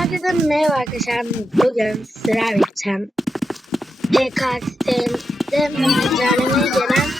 Herkese merhaba arkadaşlar. Bugün sizlerle birlikte PKX'de güncellemeye gelen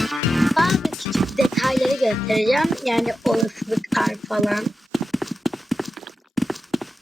bazı küçük detayları göstereceğim. Yani olasılıklar falan.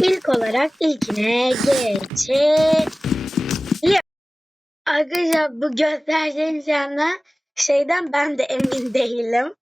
İlk olarak ilkine geçelim. Arkadaşlar bu göstereceğim yanına şeyden ben de emin değilim.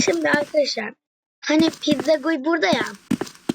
Şimdi arkadaşlar hani pizza guy burada ya.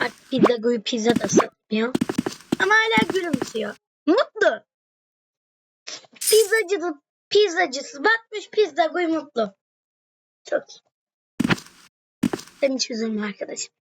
Artık pizza guy pizza da satmıyor. Ama hala gülümsüyor. Mutlu. Pizzacısı, pizzacısı batmış pizza guy mutlu. Çok iyi. Sen hiç üzülme arkadaşım.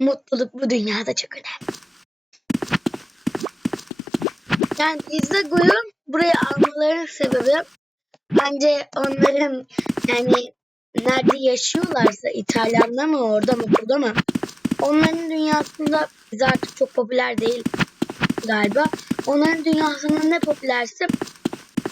Mutluluk bu dünyada çok önemli. Yani pizza guy'un buraya almalarının sebebi bence onların yani nerede yaşıyorlarsa İtalyan'da mı orada mı burada mı onların dünyasında biz artık çok popüler değil galiba. Onların dünyasında ne popülerse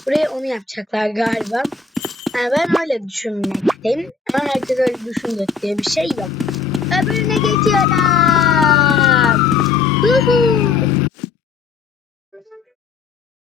buraya onu yapacaklar galiba. Yani ben öyle düşünmekteyim. Ama herkes öyle düşünecek diye bir şey yok. Öbürüne geçiyorum.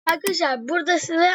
Arkadaşlar burada size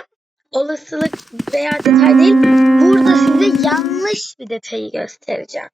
olasılık veya detay değil. Burada size yanlış bir detayı göstereceğim.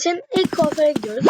İçin ilk kuaföre gidiyoruz.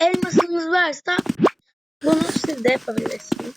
Elmasınız varsa bunu siz de yapabilirsiniz.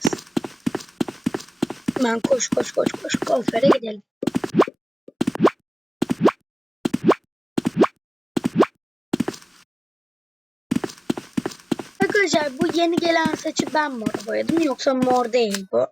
Hemen koş koş koş koş kuaföre gidelim. Arkadaşlar bu yeni gelen saçı ben mor boyadım yoksa mor değil bu.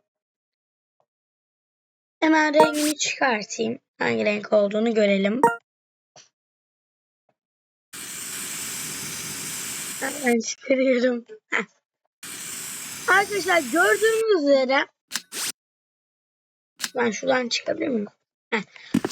Hemen rengini çıkartayım. Hangi renk olduğunu görelim. Hemen çıkarıyorum. Arkadaşlar gördüğünüz üzere ben şuradan çıkabilir miyim?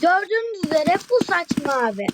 Gördüğünüz üzere bu saç mavi.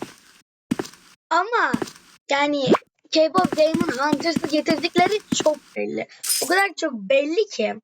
Ama yani K-pop Demon Hunters'ı getirdikleri çok belli. O kadar çok belli ki.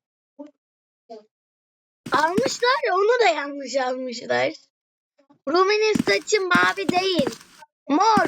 Almışlar onu da yanlış almışlar. Rumi'nin saçı mavi değil. Mor.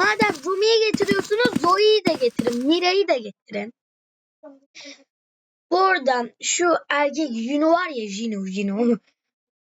Madem Rumi'yi getiriyorsunuz Zoe'yi de getirin. Mira'yı da getirin. Buradan şu erkek Juno var ya Juno Juno.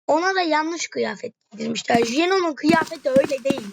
Ona da yanlış kıyafet giydirmişler. Juno'nun kıyafeti öyle değil.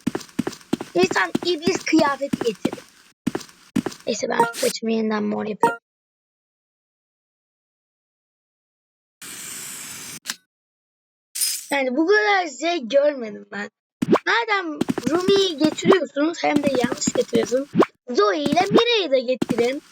İnsan iblis kıyafeti getirir. Neyse ben saçımı yeniden mor yapayım. Yani bu kadar şey görmedim ben. Madem Rumi'yi getiriyorsunuz hem de yanlış getiriyorsunuz. Zoe ile Mira'yı da getirin.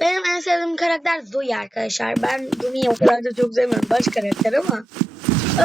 Benim en sevdiğim karakter Zoe arkadaşlar. Ben Rumi'yi o kadar da çok sevmiyorum. Baş karakter ama.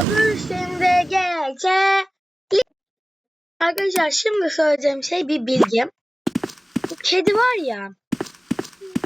Öbür şimdi geçelim. Arkadaşlar şimdi söyleyeceğim şey bir bilgi. Bu kedi var ya.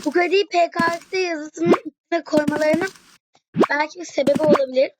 Bu kediyi PKX'de yazısının içine koymalarının belki bir sebebi olabilir.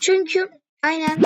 Çünkü aynen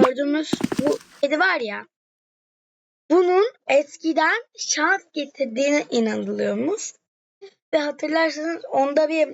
gördüğümüz bu kedi var ya. Bunun eskiden şans getirdiğine inanılıyormuş. Ve hatırlarsanız onda bir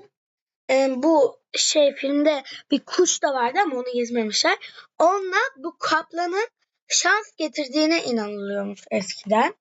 e, bu şey filmde bir kuş da vardı ama onu gezmemişler. Onunla bu kaplanın şans getirdiğine inanılıyormuş eskiden.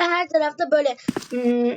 Ve her tarafta böyle hmm,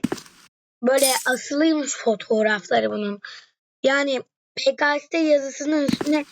böyle asılıymış fotoğrafları bunun. Yani PKX'de yazısının üstüne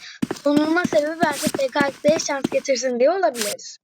konulma sebebi belki PKX'de şans getirsin diye olabilir.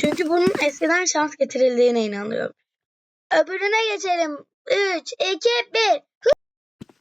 Çünkü bunun eskiden şans getirildiğine inanıyorum. Öbürüne geçelim. 3, 2,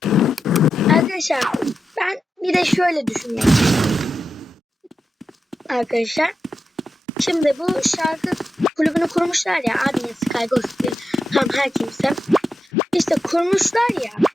1. Arkadaşlar ben bir de şöyle düşünüyorum. Arkadaşlar. Şimdi bu şarkı kulübünü kurmuşlar ya. Admin Sky Gospel. Tam her kimse. İşte kurmuşlar ya.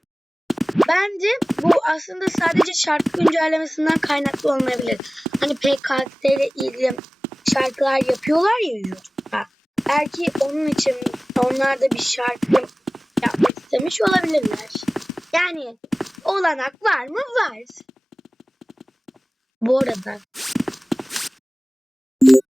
Bence bu aslında sadece şarkı güncellemesinden kaynaklı olmayabilir. Hani PKT ile ilgili şarkılar yapıyorlar ya YouTube'da. Belki onun için onlar da bir şarkı yapmak istemiş olabilirler. Yani olanak var mı? Var. Bu arada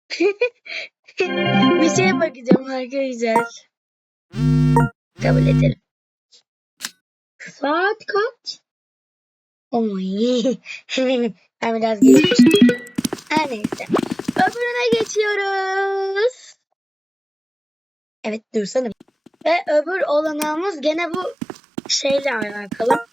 bir şeye bakacağım arkadaşlar. Kabul edelim. Saat kaç? Oy. ben biraz geçmişim. Her neyse. Öbürüne geçiyoruz. Evet dursana. Ve öbür olanağımız gene bu şeyle alakalı.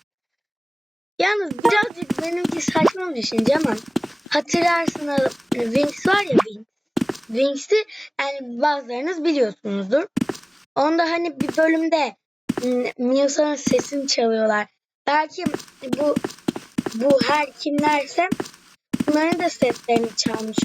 Yalnız birazcık benimki saçma düşünce ama hatırlarsınız Wings var ya Wings. Wings'i yani bazılarınız biliyorsunuzdur. Onda hani bir bölümde Miosa'nın sesini çalıyorlar. Belki bu bu her kimlerse bunların da seslerini çalmış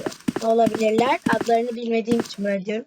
olabilirler. Adlarını bilmediğim için böyle diyorum.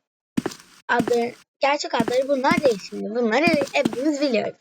Adları, gerçek adları bunlar değil. Bunları hepimiz biliyoruz.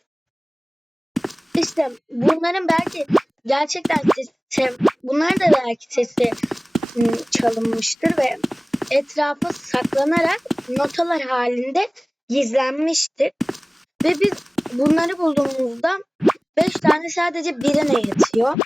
İşte bunların belki gerçekten sesi, bunlar da belki sesi ım, çalınmıştır ve etrafa saklanarak notalar halinde gizlenmiştir. Ve biz bunları bulduğumuzda 5 tane sadece birine yatıyor.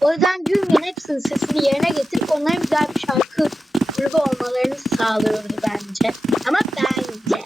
O yüzden gün hepsinin sesini yerine getirip onların güzel bir şarkı grubu olmalarını sağlıyoruz bence. Ama bence.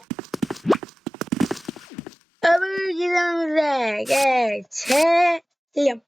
Öbür gizemimize geçelim.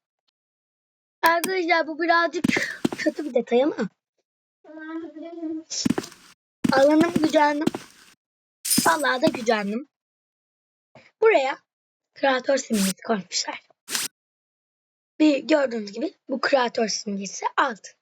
Arkadaşlar bu birazcık kötü bir detay ama. Alanım gücendim. Vallahi da gücendim. Buraya kreatör simgesi koymuşlar. Bir gördüğünüz gibi bu kreatör simgesi altın.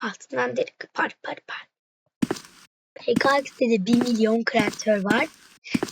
Altından deri par par par. PKX'de de 1 milyon kreatör var.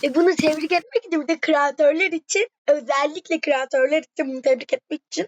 Ve bunu tebrik etmek için bir de kreatörler için özellikle kreatörler için bunu tebrik etmek için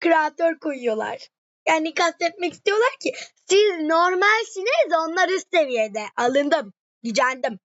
kreatör koyuyorlar. Yani kastetmek istiyorlar ki siz normalsiniz onlar üst seviyede. Alındım. Gücendim.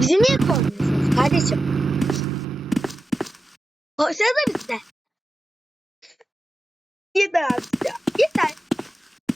Bizi niye koymuyorsunuz kardeşim? Koysanıza bizde. Yeter artık ya. Yeter.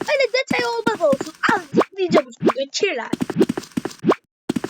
Öyle detay olmaz olsun. Azıcık diyeceğim üstüne. Kirler.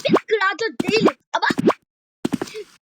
Biz kreatör değiliz ama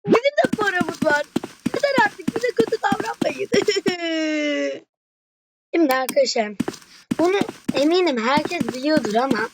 bizim de paramız var. Yeter artık bize kötü davranmayın. Şimdi arkadaşlar bunu eminim herkes biliyordur ama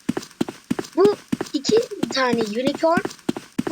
bu iki tane unicorn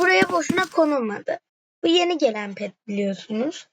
buraya boşuna konulmadı. Bu yeni gelen pet biliyorsunuz.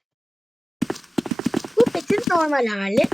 Bu petin normal hali.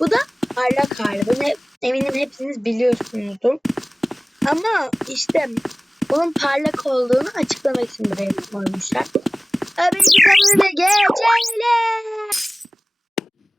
Bu da parlak hali. Bunu hep- eminim hepiniz biliyorsunuzdur. Ama işte bunun parlak olduğunu açıklamak için buraya koymuşlar. Öbür kitabını geçelim.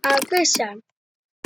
Arkadaşlar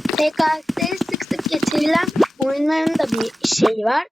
PKX'de sık sık getirilen oyunların da bir şeyi var.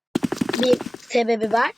Bir sebebi var.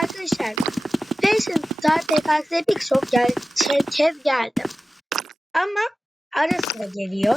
Arkadaşlar Fashion Star PKX'de birçok gel şey, kez geldi. Ama ara sıra geliyor.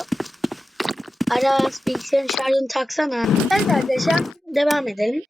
Aras bilgisayarın şarjını taksana. Evet arkadaşlar devam edelim.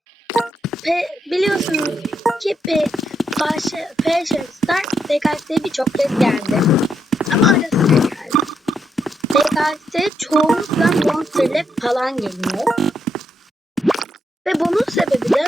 Pe, biliyorsunuz ki Fashion, Fashion Star PKX'de birçok kez geldi. Ama ara sıra geldi. PKX'de çoğunlukla monsterle falan geliyor. Ve bunun sebebi de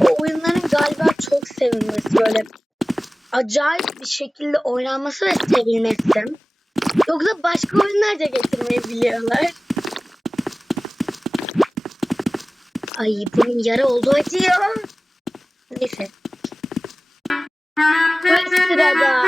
o oyunların galiba çok sevilmesi böyle acayip bir şekilde oynanması ve sevilmesi. Yoksa başka oyunlar da getirmeyi biliyorlar. Ay bunun yara olduğu acıyor. Neyse. Bu sırada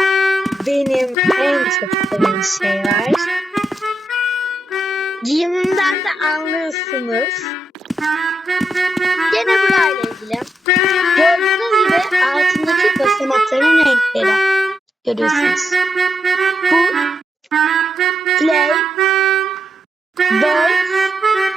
benim en çok sevdiğim şey var. Giyimimden de anlıyorsunuz. Gene burayla basamakların renkleri. Görüyorsunuz. Bu Play, Bird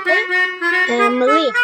ve e, Leaf.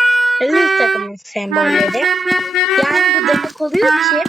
Leaf takımın sembolleri. Yani bu demek oluyor ki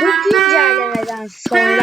bu güncellemeden sonra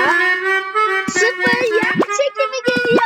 sıfır yer çekimi geliyor.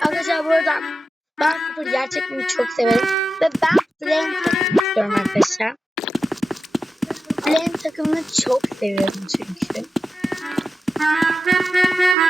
Arkadaşlar bu arada ben sıfır yer çekimi çok severim. Ve ben Flame takımını istiyorum arkadaşlar. Çok seviyorum çünkü.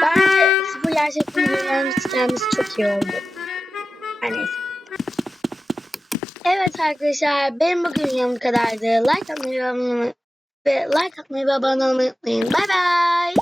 Bence sıfır yer çekimi dünyanın gelmesi çok iyi oldu. Her neyse. Evet arkadaşlar benim bugün bu kadardı. Like atmayı ve like atmayı ve abone olmayı unutmayın. Bay bay.